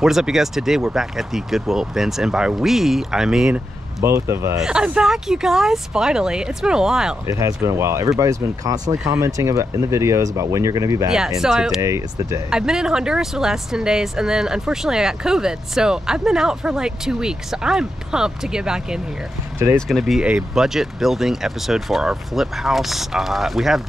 What is up, you guys? Today we're back at the Goodwill bins, and by we, I mean both of us. I'm back, you guys. Finally, it's been a while. It has been a while. Everybody's been constantly commenting about in the videos about when you're going to be back, Yeah, and so I- today is the day. I've been in Honduras for the last 10 days, and then unfortunately I got COVID, so I've been out for like two weeks. So I'm pumped to get back in here. Today's going to be a budget building episode for our flip house. Uh, we have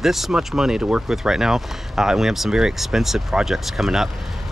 this much money to work with right now, uh, and we have some very expensive projects coming up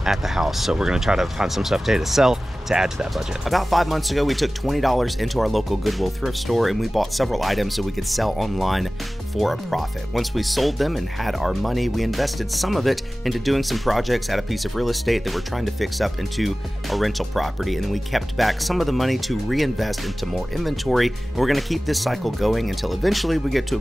at the house. So we're to try to find some stuff today to sell to add to that budget. About five months ago, we took $20 into our local Goodwill thrift store and we bought several items so we could sell online for a profit. Once we sold them and had our money, we invested some of it into doing some projects at a piece of real estate that we're trying to fix up into a rental property. And we kept back some of the money to reinvest into more inventory. And we're going to keep this cycle going until eventually we get to a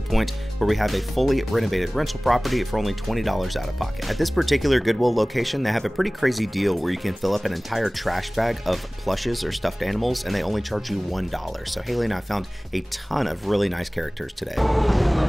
point where we have a fully renovated rental property for only $20 out of pocket. At this particular Goodwill location, they have a pretty crazy deal where you can fill up an entire trash bag of plushes or stuffed animals and they only charge you $1. So Haley and I found a ton of really nice characters today.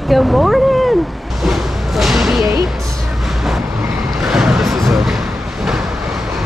Good morning. So BB8. This is a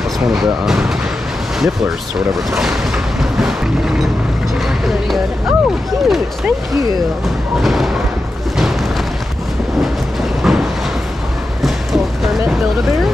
that's one of the um, nipplers or whatever it's called. Oh, cute. Thank you. Little Kermit Build-A-Bear.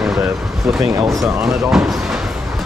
One of the flipping Elsa on it all.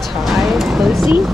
Ty Lucy.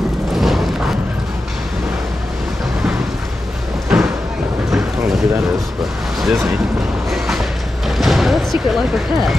I don't know who that is, but it's Disney. Oh, that's Secret Life of Pets.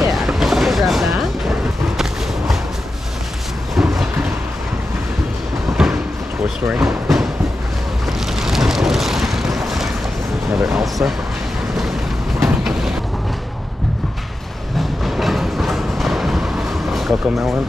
Yeah, I'll grab that. Toy Story. Another Elsa. CoComelon.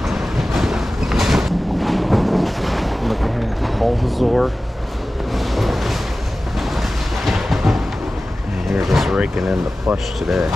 Look at. Bulbasaur. And You're just raking in the plush today.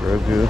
Grogu.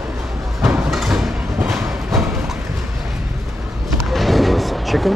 This a chicken?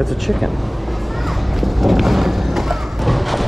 It's a chicken.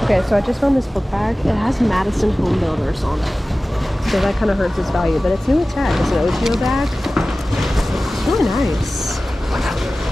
Okay, so I just found this book bag. It has Madison Home Builders on it. So that kind of hurts its value, but it's new attack. It's an OTO bag. It's really nice.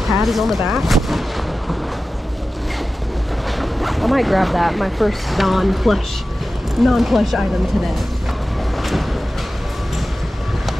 Pad is on the back. I might grab that, my first non-plush, non-plush item today.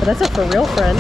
But that's a for real friend.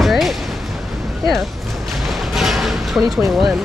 Right? Yeah. 2021.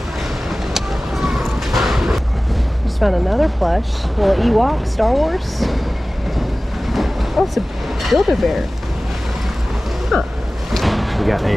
Just found another plush. Little Ewok, Star Wars. Oh, it's a Build-A-Bear. Huh. We got a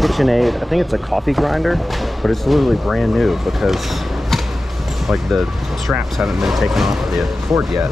KitchenAid. I think it's a coffee grinder, but it's literally brand new because like the straps haven't been taken off the cord yet.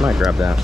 Might grab that.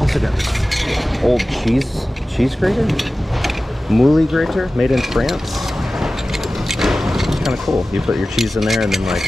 Also got this old cheese cheese grater, mouli grater, made in France. It's kind of cool. You put your cheese in there and then like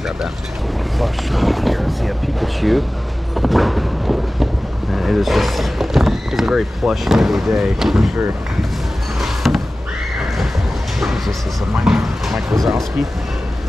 grab that. Flush here. I see a Pikachu. And it is just it's a very plush day for sure. This? This is a Mike, Mike Wazowski.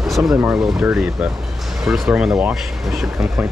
Some of them are a little dirty, but we'll just throw them in the wash. They should come clean.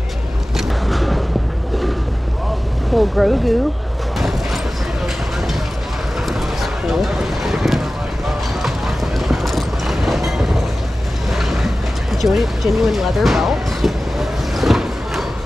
Little Grogu. That's cool. Gen- Genuine leather belt.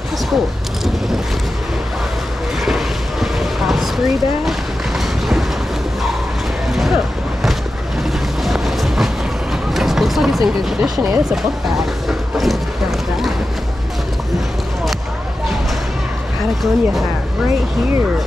That's cool. Osprey bag. Huh. Looks like it's in good condition it's a book bag. That. Patagonia hat right here.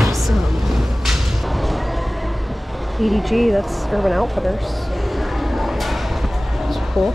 Awesome. EDG, that's Urban Outfitters. That's cool.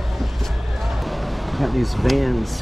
Got these vans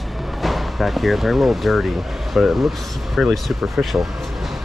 back here. They're a little dirty, but it looks fairly superficial.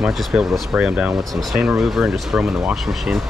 Might just be able to spray them down with some stain remover and just throw them in the washing machine.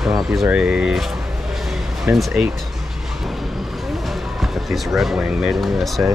Come out, these are a men's eight. Got these Red Wing made in USA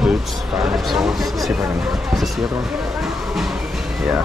boots, 500 soles. See if I can. Is this the other one? Yeah.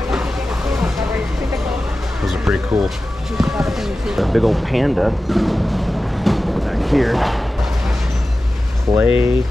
Those are pretty cool. A big old panda back here. Play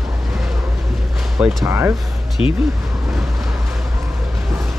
Play Tive TV.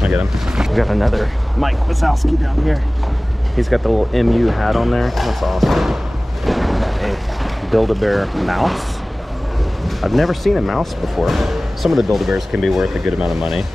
I get him. We got another Mike Wazowski down here. He's got the little MU hat on there. That's awesome. A Build-A-Bear mouse. I've never seen a mouse before. Some of the Build-A-Bears can be worth a good amount of money.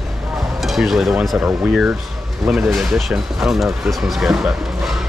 Usually the ones that are weird, limited edition. I don't know if this one's good, but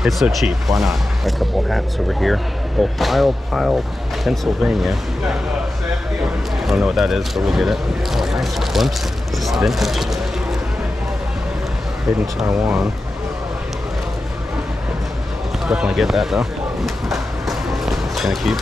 it's so cheap. Why not? A couple of hats over here. Ohio Pile, Pennsylvania. I don't know what that is, but we'll get it. Glimpse. This is vintage. Made in Taiwan. Definitely get that though. It's kind of cute.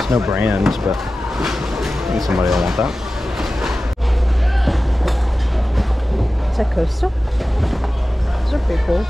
It's no brands, but I somebody will want that. Is that Costa? Those are pretty cool.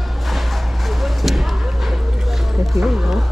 Good you.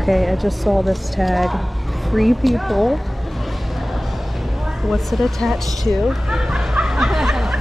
Okay, I just saw this tag. Free people. What's it attached to?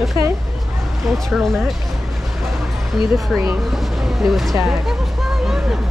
Okay. Little turtleneck. You the free. Newest tag.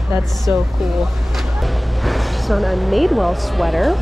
That's so cool. On a Madewell sweater.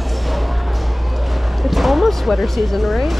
It's almost sweater season, right?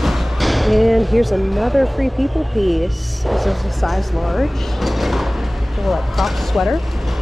And here's another Free People piece. This is a size large. A little like crop sweater.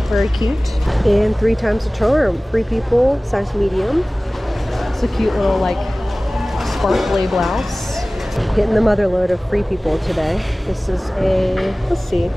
Very cute. And three times the charm. Free People, size medium. It's a cute little like sparkly blouse. Getting the mother load of Free People today. This is a, let's see,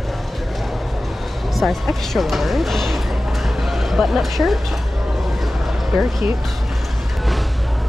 size extra large. Button-up shirt. Very cute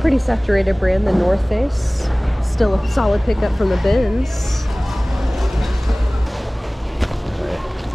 pretty saturated brand, the North Face. Still a solid pickup from the bins.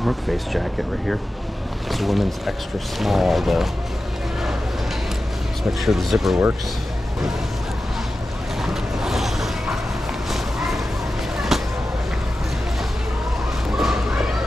North Face jacket right here. A women's extra small though. Just make sure the zipper works.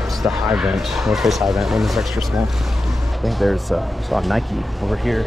It's the high vent, North Face high vent, women's extra small. I think there's uh, saw Nike over here.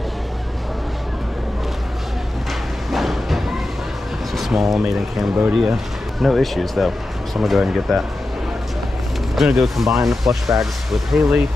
It's a small made in Cambodia. No issues though, so I'm gonna go ahead and get that. I'm gonna go combine the plush bags with Haley,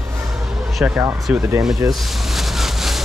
check out, see what the damage is,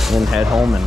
and then head home and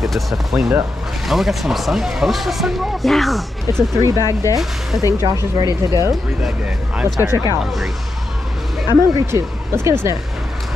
get this stuff cleaned up. Oh, we got some sun poster sunglasses. Yeah, it's a three bag day. I think Josh is ready to go. Three bag day. I'm Let's go tired, check I'm out. Hungry. I'm hungry too. Let's get a snack.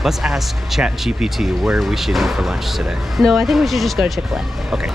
Let's ask Chat GPT where we should eat for lunch today. No, I think we should just go to Chick fil A. Okay.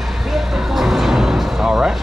All right.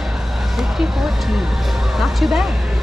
50 Not too bad.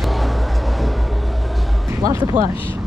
Lots of plush.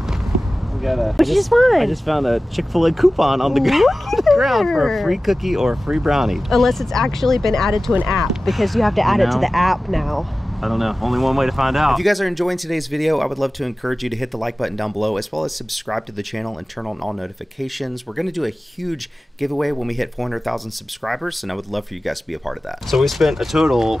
We got a. What'd you just I just found a Chick Fil A coupon on the, gr- on the ground for a free cookie or a free brownie. Unless it's actually been added to an app because you have to add it to the app now. I don't know. Only one way to find out. If you guys are enjoying today's video, I would love to encourage you to hit the like button down below as well as subscribe to the channel and turn on all notifications. We're going to do a huge giveaway when we hit 400,000 subscribers, and I would love for you guys to be a part of that. So we spent a total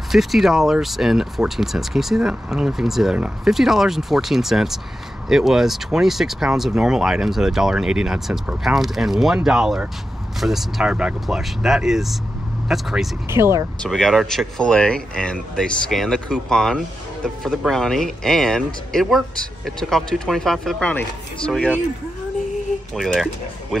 $50.14. Can you see that? I don't know if you can see that or not. $50.14. It was 26 pounds of normal items at $1.89 per pound and $1 for this entire bag of plush. That is, that's crazy. Killer. So we got our Chick-fil-A and they scanned the coupon the, for the brownie and it worked. It took off 225 for the brownie. So we got, brownie. look at there. We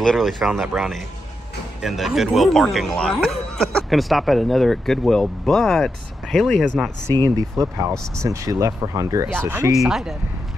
literally found that brownie in the Goodwill parking lot. Gonna stop at another Goodwill, but Haley has not seen the flip house since she left for Honduras. Yeah, so she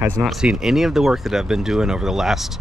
has not seen any of the work that I've been doing over the last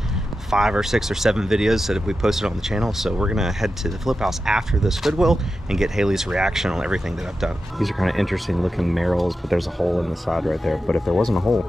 five or six or seven videos that we posted on the channel. So we're gonna head to the flip house after this Goodwill and get Haley's reaction on everything that I've done. These are kind of interesting looking Merrells, but there's a hole in the side right there. But if there wasn't a hole,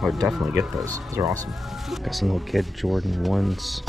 I would definitely get those. Those are awesome. Got some little kid Jordan ones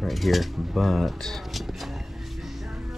right here, but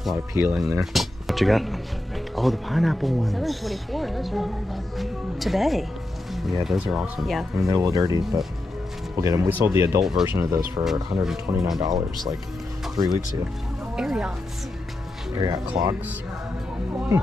a lot of peeling there. What you got? Oh, the pineapple ones. 724. Those are today. Yeah, those are awesome. Yeah. I mean, they're a little dirty, but we'll get them. We sold the adult version of those for $129 like three weeks ago. Ariats. Ariat clogs. Hmm.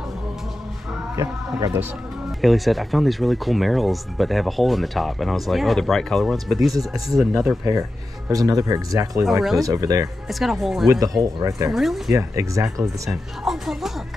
Yeah, I'll grab those. Haley said, I found these really cool Merrells, but they have a hole in the top. And I was like, Yeah. oh, the bright color ones. But these is this is another pair. There's another pair exactly Oh, like really? those over there. It's got a hole in With it. the hole right there. Oh, really? Yeah, exactly the same. Oh, but look.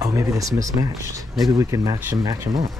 Oh, maybe this mismatched. Maybe we can match them, match them up.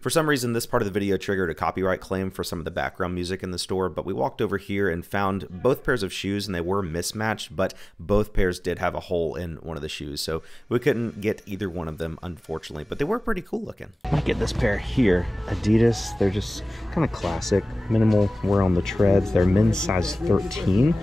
For some reason, this part of the video triggered a copyright claim for some of the background music in the store, but we walked over here and found both pairs of shoes and they were mismatched, but both pairs did have a hole in one of the shoes, so we couldn't get either one of them, unfortunately, but they were pretty cool looking. I might get this pair here. Adidas, they're just kind of classic, minimal wear on the treads. They're men's size 13,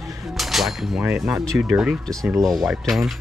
black and white, not too dirty, just need a little wipe down.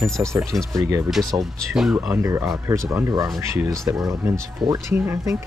Men's size 13 is pretty good. We just sold two under uh, pairs of Under Armour shoes that were men's 14, I think.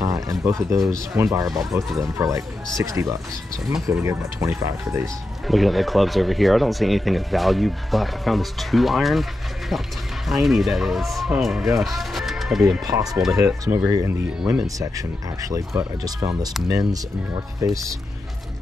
Uh, and both of those, one buyer bought both of them for like 60 bucks. So I might be able to get about 25 for these. Looking at the clubs over here, I don't see anything of value, but I found this two iron. Look how tiny that is. Oh my gosh. That'd be impossible to hit. So I'm over here in the women's section actually, but I just found this men's North Face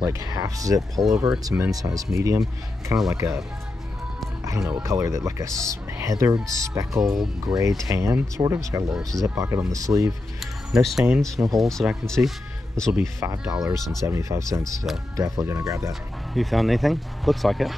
like half zip pullover. It's a men's size medium, kind of like a don't know what color that like a heathered speckle gray tan sort of. It's got a little zip pocket on the sleeve. No stains, no holes that I can see. This will be five dollars and seventy-five cents. So definitely gonna grab that. You found anything? Looks like it.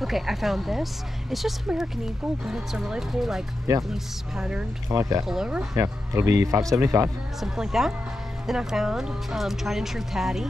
Okay, I found this. It's just American Eagle, but it's a really cool, like, Yeah. fleece patterned I like that. pullover, Yeah, it'll be five seventy-five. something like that. Then I found um, tried and true Patty.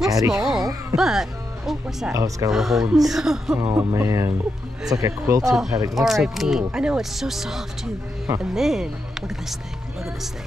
A little small, but oh, what's that? Oh, it's got a little hole the Oh man. It's like a quilted Oh, paddock. That's so cool. I know it's so soft too. Huh. And then look at this thing. Look at this thing.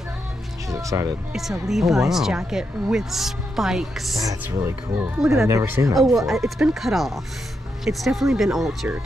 She's excited. It's a oh, Levi's wow. jacket with spikes. That's really cool. Look at I've that. never thing. seen that Oh well, before. it's been cut off. It's definitely been altered.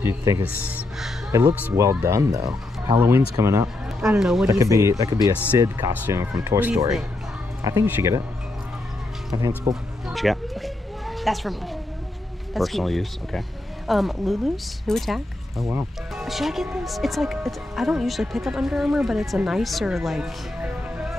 Do you think it's it looks well done though. Halloween's coming up. I don't know. What That do you could think? be that could be a Sid costume from Toy What do you Story. think? I think you should get it. I think it's cool. What you got? That's for me. That's Personal cute. use. Okay. Um, Lulu's New Attack. Oh wow. Should I get this? It's like it's, I don't usually pick up Under Armour, but it's a nicer like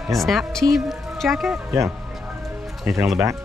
Yeah. snap tee jacket. Yeah. Anything on the back?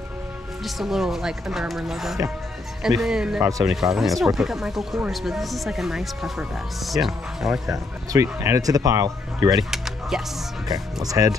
Just a little like Under Armour logo. Yeah. And Be then five seventy five. I I think that's don't worth pick it. up Michael Kors, but this is like a nice puffer vest. Yeah, I like that. Sweet. Add it to the pile. You ready? Yes. Okay. Let's head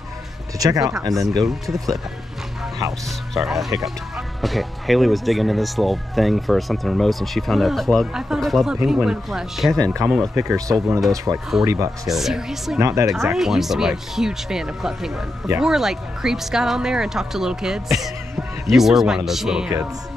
to check out house. and then go to the flip house. Sorry, I hiccuped. Okay, Haley was digging in this little thing for something remote, and she found a Look, club, I found a a club, Club penguin. Penguin plush. Kevin, Commonwealth Picker, sold one of those for like 40 bucks the other day. Seriously? Not that exact I one, used but to be like a huge fan of Club Penguin. Yeah. Before like creeps got on there and talked to little kids. you were one of those little kids.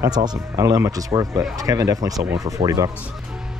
That's awesome. I don't know how much it's worth, but Kevin definitely sold one for 40 bucks.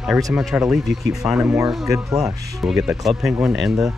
Every time I try to leave, you keep finding more good plush. We'll get the club penguin and the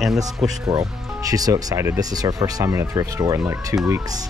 and the squish squirrel. She's so excited. This is her first time in a thrift store in like two weeks.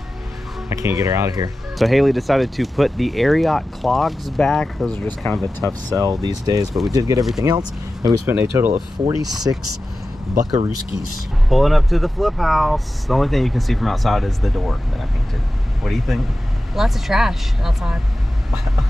I can't get her out of here. So Haley decided to put the Ariat clogs back. Those are just kind of a tough sell these days, but we did get everything else, and we spent a total of 46 buckarooskies. Pulling up to the flip house. The only thing you can see from outside is the door that I painted. What do you think? Lots of trash outside.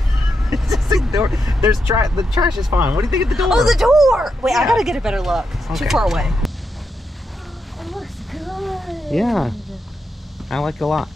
It's just a door. There's trash. The trash is fine. What do you think of the door? Oh, the door! Wait, I gotta get a better look. It's Okay. Too far away. It looks good. Yeah, I like it a lot.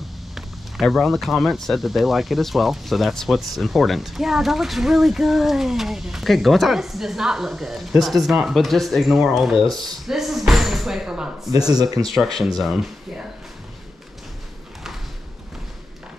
Everyone in the comments said that they like it as well, so that's what's important. Yeah, that looks really good. Okay, go inside. This does not look good. This does not, but just ignore all this. This has been this way for months. This is a construction zone. yeah.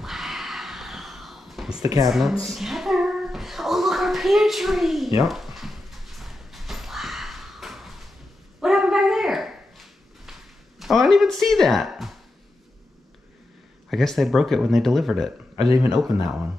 Wow. It's the cabinets. Together. Oh, look, our pantry. Yep. Wow. What happened back there? Oh, I didn't even see that. I guess they broke it when they delivered it. I didn't even open that one.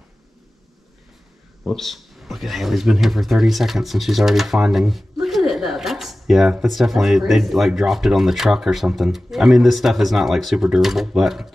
Whoops. Look at Haley's been here for 30 seconds and she's already finding. Look at it though. That's Yeah, that's definitely, That's they like dropped it on the truck or something. I mean, this stuff is not like super durable, but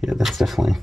yeah, that's definitely.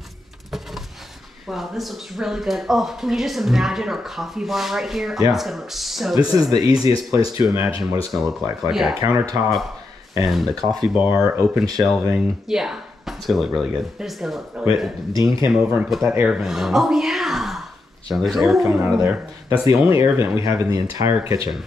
wow. This looks really good. Oh, can you just imagine our coffee bar right here? Oh, Yeah. it's gonna look so. This good. is the easiest place to imagine what it's going to look like. Like Yeah. a countertop and the coffee bar, open shelving. Yeah. It's to look really good. It's gonna look really good. Dean came over and put that air vent in. Oh yeah. So there's air coming out of there. That's the only air vent we have in the entire kitchen,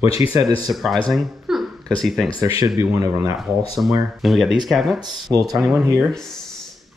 which he said is surprising because he thinks there should be one over on that wall somewhere. Then we got these cabinets, little tiny one here,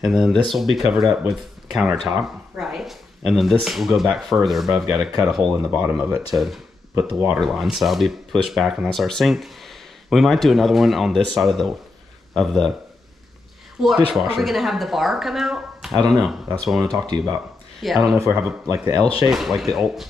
and then this will be covered up with countertop, Right. and then this will go back further, but I've got to cut a hole in the bottom of it to put the water line, so I'll be pushed back, and that's our sink. We might do another one on this side of the of the. Well, are- Dishwasher. are we gonna have the bar come out? I don't know. That's what I want to talk to you about. Yeah. I don't know if we have a, like the L shape, like the old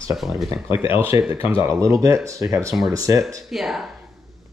stuff on everything, like the L shape that comes out a little bit, so you have somewhere to sit. Yeah.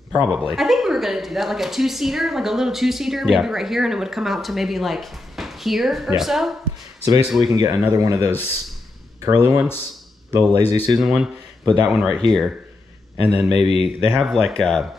Probably. I think we were gonna do that, like a two seater, like a little two seater, maybe Yeah. right here, and it would come out to maybe like here or Yeah. so. So basically, we can get another one of those curly ones, the little lazy Susan one, put that one right here, and then maybe they have like uh,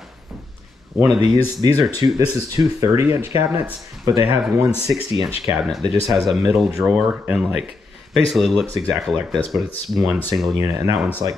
one of these. These are two. This is two 30 inch cabinets, but they have one 60 inch cabinet that just has a middle drawer and like basically looks exactly like this, but it's one single unit, and that one's like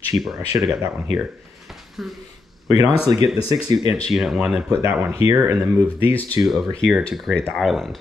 cheaper. I should have got that one here. We can honestly get the 60 inch unit one and put that one here, and then move these two over here to create the island.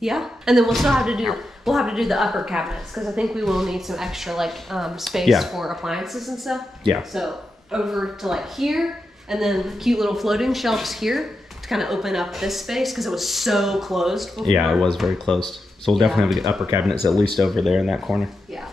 Yeah, and then we'll still have to do we'll have to do the upper cabinets because I think we will need some extra like um, space Yeah. for appliances and stuff. Yeah. So over to like here, and then cute little floating shelves here to kind of open up this space because it was so closed. Before. Yeah, it was very closed. So we'll definitely have to get upper cabinets at least over there in that corner. Yeah.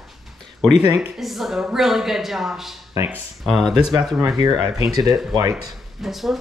What do you think? This is like a really good Josh. Thanks. Uh, this bathroom right here, I painted it white. This one.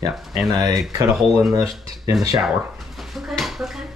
Yeah, and I cut a hole in the in the shower. Okay. Okay.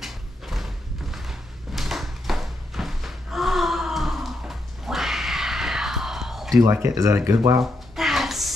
Oh, wow. Do you like it? Is that a good wow?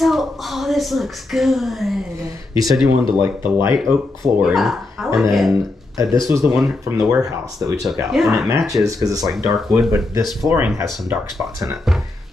So. Oh, this looks good. You said you wanted to like the light oak flooring, Yeah, I like and then uh, this was the one from the warehouse that we took out, and it matches because it's like dark wood, but this flooring has some dark spots in it,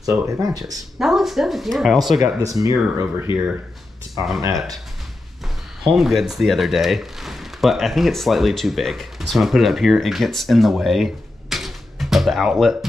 so it matches. That looks good. Yeah. I also got this mirror over here um, at Home Goods the other day, but I think it's slightly too big. So when I put it up here, it gets in the way of the outlet.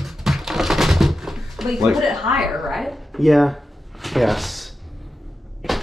But you can Like- put it higher, right? Yeah, yes.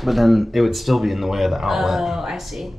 But then it would still be in the way of the outlet. Oh, I see.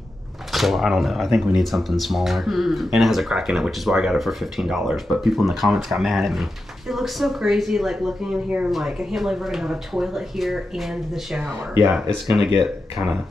so I don't know. I think we need something smaller. Hmm. And it has a crack in it, which is why I got it for $15. But people in the comments got mad at me. It looks so crazy, like looking in here. I'm like, I can't believe we're gonna have a toilet here and the shower. Yeah, it's going to get kind of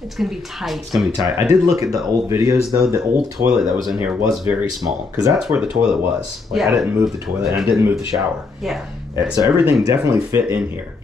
It's gonna be tight. It's gonna be tight. I did look at the old videos though. The old toilet that was in here was very small because that's where the toilet was. Like I didn't move the toilet and I didn't move the shower, Yeah. And so everything definitely fit in here.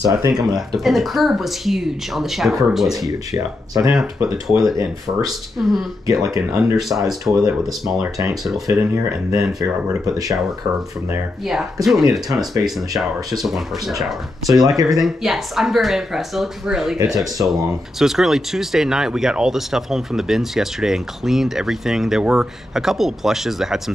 So I think I'm gonna have to put And the the, curb was huge on the shower. the curb was huge. Yeah. So I think I have to put the toilet in 1st Mm-hmm. Get like an undersized toilet with a smaller tank so it'll fit in here, and then figure out where to put the shower curb from there. Yeah. Because we don't need a ton of space in the shower. It's just a one-person shower. So you like everything? Yes, I'm very impressed. It looks really good. It took so long. So it's currently Tuesday night. We got all the stuff home from the bins yesterday and cleaned everything. There were a couple of plushes that had some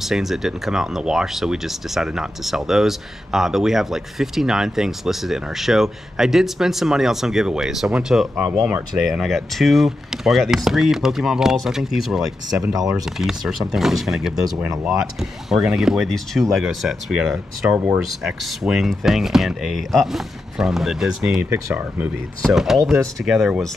stains that didn't come out in the wash, so we just decided not to sell those. Uh, but we have like 59 things listed in our show. I did spend some money on some giveaways. So I went to uh, Walmart today and I got two, or I got these three Pokemon balls. I think these were like $7 a piece or something. We're just to give those away in a lot. We're to give away these two Lego sets. We got a Star Wars X-Wing thing and a Up from the Disney Pixar movie. So all this together was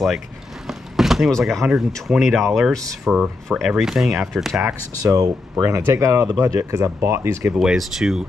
like I think it was like $120 for for everything after tax. So we're gonna take that out of the budget because I bought these giveaways to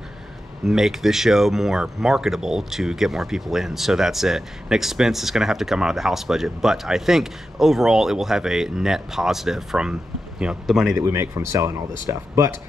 make the show more marketable to get more people in. So that's a, an expense that's gonna have to come out of the house budget. But I think overall it will have a net positive from you know the money that we make from selling all this stuff. But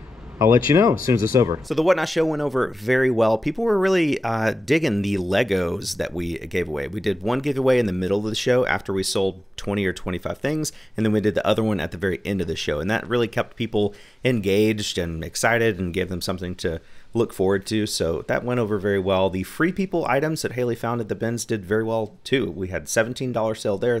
I'll let you know as soon as it's over. So the Whatnot show went over very well. People were really uh, digging the Legos that we gave away. We did one giveaway in the middle of the show after we sold 20 or 25 things, and then we did the other one at the very end of the show. And that really kept people engaged and excited and gave them something to look forward to. So that went over very well. The free people items that Haley found at the bins did very well too. We had $17 sale there,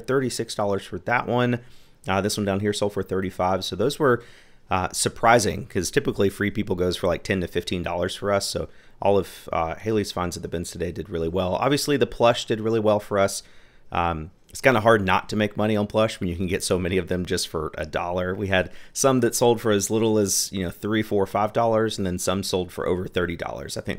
$36 for that one. Uh, this one down here sold for 35 So those were uh, surprising because typically free people goes for like 10 to 15 dollars for us. So all of uh, haley's finds at the bins today did really well. Obviously the plush did really well for us. Um, it's kind of hard not to make money on plush when you can get so many of them just for a dollar. We had some that sold for as little as you know three four five dollars and then some sold for over 30 dollars. I think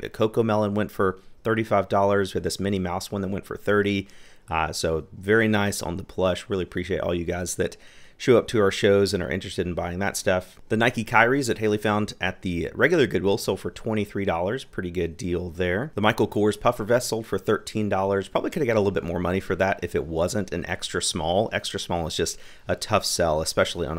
the CoComelon went for 35 dollars we had this minnie mouse one that went for 30 uh, so very nice on the plush. Really appreciate all you guys that show up to our shows and are interested in buying that stuff. The Nike Kyries that Haley found at the regular Goodwill sold for $23. Pretty good deal there. The Michael Kors puffer vest sold for $13. Probably could have got a little bit more money for that if it wasn't an extra small. Extra small is just a tough sell, especially on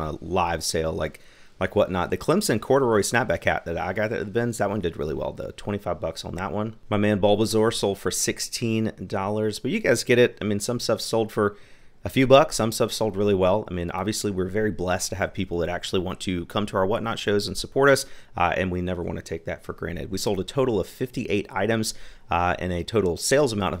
a live sale like like whatnot. The Clemson corduroy snapback hat that I got at the bins, that one did really well though. 25 bucks on that one. My man Bulbasaur sold for $16, but you guys get it. I mean, some stuff sold for a few bucks. Some stuff sold really well. I mean, obviously, we're very blessed to have people that actually want to come to our Whatnot shows and support us, uh, and we never want to take that for granted. We sold a total of 58 items uh, and a total sales amount of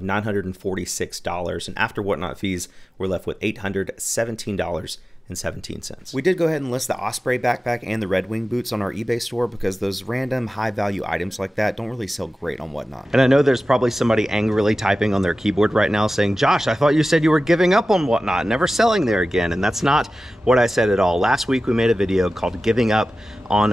$946. And after Whatnot fees, we're left with $817 and 17 cents. We did go ahead and list the Osprey backpack and the Red Wing boots on our eBay store because those random high value items like that don't really sell great on Whatnot. And I know there's probably somebody angrily typing on their keyboard right now saying, Josh, I thought you said you were giving up on Whatnot, never selling there again. And that's not what I said at all. Last week we made a video called Giving Up on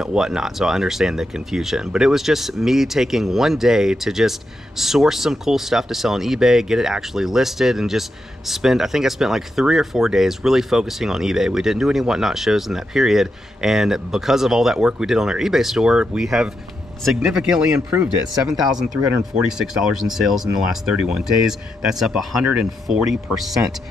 Whatnot, so I understand the confusion. But it was just me taking one day to just source some cool stuff to sell on eBay, get it actually listed, and just spend, I think I spent like three or four days really focusing on eBay. We didn't do any Whatnot shows in that period. And because of all that work we did on our eBay store, we have significantly improved it. $7,346 in sales in the last 31 days. That's up 140%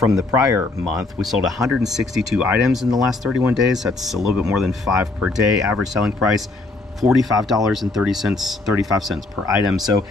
from the prior month. We sold 162 items in the last 31 days. That's a little bit more than five per day. Average selling price, $45.30, 35 cents per item. So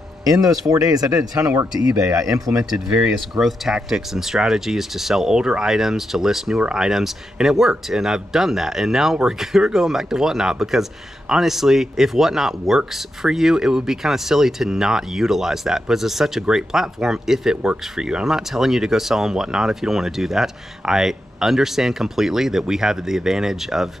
in those four days, I did a ton of work to eBay. I implemented various growth tactics and strategies to sell older items, to list newer items, and it worked. And I've done that. And now we're, we're going back to Whatnot because honestly, if Whatnot works for you, it would be kind of silly to not utilize that because it's such a great platform if it works for you. I'm not telling you to go sell on Whatnot if you don't want to do that. I understand completely that we have the advantage of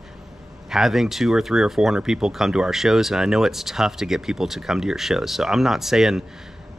having two or three or 400 people come to our shows. And I know it's tough to get people to come to your shows. So I'm not saying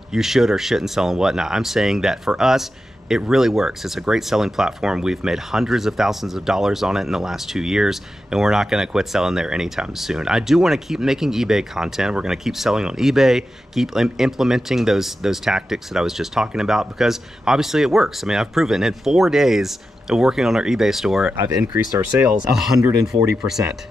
you should or shouldn't sell and whatnot. I'm saying that for us, it really works. It's a great selling platform. We've made hundreds of thousands of dollars on it in the last two years, and we're not going to quit selling there anytime soon. I do want to keep making eBay content. We're going to keep selling on eBay, keep implementing those those tactics that I was just talking about because obviously it works. I mean, I've proven in four days working on our eBay store, I've increased our sales 140%.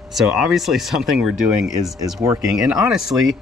So obviously something we're doing is, is working. And honestly,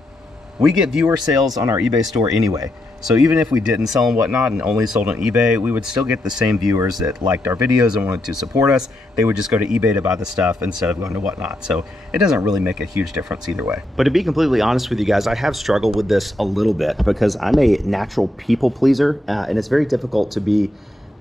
we get viewer sales on our eBay store anyway. So even if we didn't sell and whatnot and only sold on eBay, we would still get the same viewers that liked our videos and wanted to support us. They would just go to eBay to buy the stuff instead of going to whatnot. So it doesn't really make a huge difference either way. But to be completely honest with you guys, I have struggled with this a little bit because I'm a natural people pleaser uh, and it's very difficult to be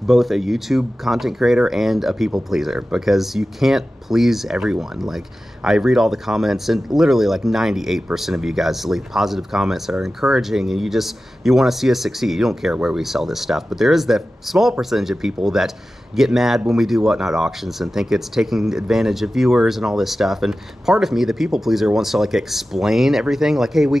both a YouTube content creator and a people pleaser because you can't please everyone. Like I read all the comments and literally like 98% of you guys leave positive comments that are encouraging and you just you want to see us succeed. You don't care where we sell this stuff. But there is that small percentage of people that get mad when we do whatnot auctions and think it's taking advantage of viewers and all this stuff. And part of me, the people pleaser, wants to like explain everything. Like, hey, we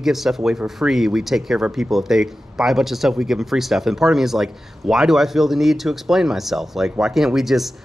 give stuff away for free. We take care of our people. If they buy a bunch of stuff, we give them free stuff. And part of me is like, why do I feel the need to explain myself? Like, why can't we just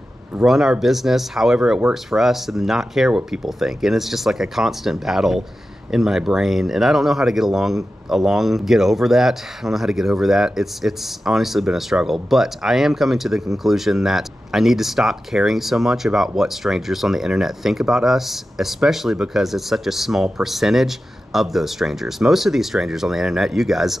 run our business however it works for us and not care what people think? And it's just like a constant battle in my brain and I don't know how to get along along get over that. I don't know how to get over that. It's it's honestly been a struggle, but I am coming to the conclusion that I need to stop caring so much about what strangers on the internet think about us, especially because it's such a small percentage of those strangers. Most of these strangers on the internet, you guys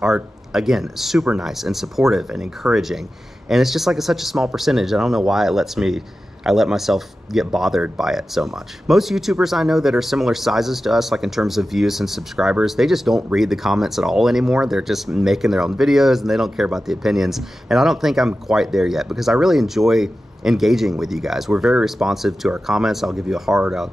are again super nice and supportive and encouraging. And it's just like a, such a small percentage. I don't know why it lets me I let myself get bothered by it so much. Most YouTubers I know that are similar sizes to us, like in terms of views and subscribers, they just don't read the comments at all anymore. They're just making their own videos and they don't care about the opinions. And I don't think I'm quite there yet because I really enjoy engaging with you guys. We're very responsive to our comments. I'll give you a heart. I'll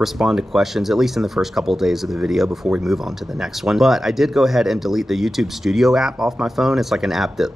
respond to questions, at least in the first couple of days of the video before we move on to the next one. But I did go ahead and delete the YouTube Studio app off my phone. It's like an app that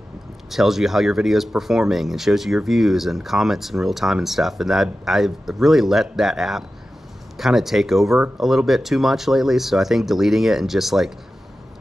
tells you how your video is performing and shows you your views and comments in real time and stuff. And that I've really let that app kind of take over a little bit too much lately. So I think deleting it and just like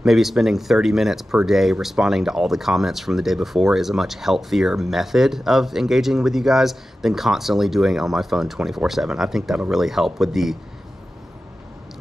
maybe spending 30 minutes per day responding to all the comments from the day before is a much healthier method of engaging with you guys than constantly doing it on my phone 24 7. I think that'll really help with the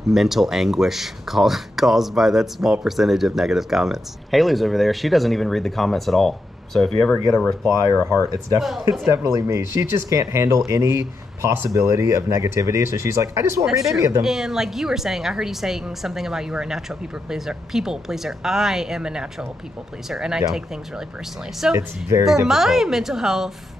mental anguish caused by that small percentage of negative comments. Haley's over there. She doesn't even read the comments at all. So if you ever get a reply or a heart, it's def- well, okay. it's definitely me. She just can't handle any possibility of negativity, so she's like, I just won't That's read true. any of them. And like you were saying, I heard you saying something about you are a natural people pleaser. People pleaser. I am a natural people pleaser, and I yeah. take things really personally. So it's very for difficult. my mental health,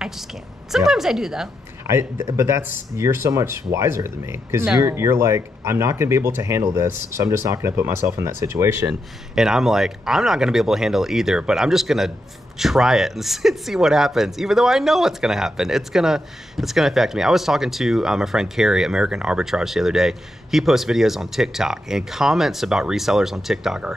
I just can't. Sometimes yeah. I do though. I, th- but that's you're so much wiser than me because No. you're you're like I'm not going to be able to handle this, so I'm just not going to put myself in that situation. And I'm like I'm not going to be able to handle it either, but I'm just going to try it and see what happens. Even though I know what's going to happen, it's gonna it's gonna affect me. I was talking to um, my friend Carrie, American Arbitrage, the other day. He posts videos on TikTok, and comments about resellers on TikTok are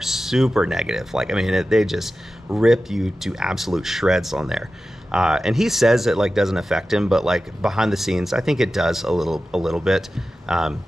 super negative. Like I mean, it, they just rip you to absolute shreds on there. Uh, and he says it like doesn't affect him, but like behind the scenes, I think it does a little a little bit. Um,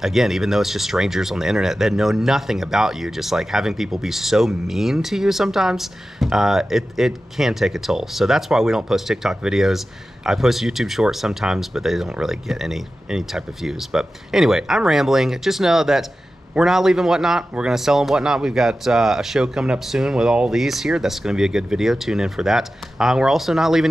again, even though it's just strangers on the internet that know nothing about you, just like having people be so mean to you sometimes, uh, it it can take a toll. So that's why we don't post TikTok videos. I post YouTube shorts sometimes, but they don't really get any any type of views. But anyway, I'm rambling. Just know that we're not leaving whatnot. We're going to sell them whatnot. We've got uh, a show coming up soon with all these here. That's going to be a good video. Tune in for that. Uh, we're also not leaving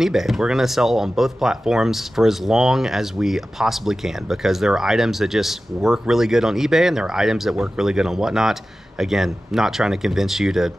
eBay. We're going to sell on both platforms for as long as we possibly can because there are items that just work really good on eBay and there are items that work really good on whatnot. Again, not trying to convince you to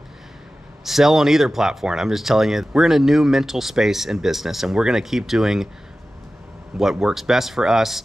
sell on either platform. I'm just telling you, we're in a new mental space in business and we're going to keep doing what works best for us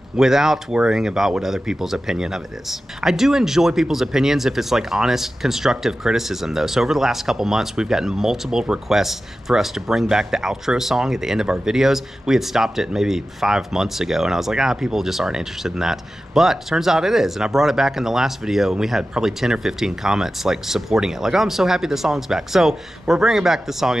without worrying about what other people's opinion of it is. I do enjoy people's opinions if it's like honest, constructive criticism though. So over the last couple months, we've gotten multiple requests for us to bring back the outro song at the end of our videos. We had stopped it maybe five months ago and I was like, ah, people just aren't interested in that. But turns out it is. And I brought it back in the last video and we had probably 10 or 15 comments like supporting it. Like, oh, I'm so happy the song's back. So we're bringing back the song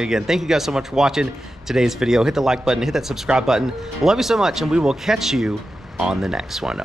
again. Thank you guys so much for watching today's video. Hit the like button, hit that subscribe button. Love you so much and we will catch you on the next one.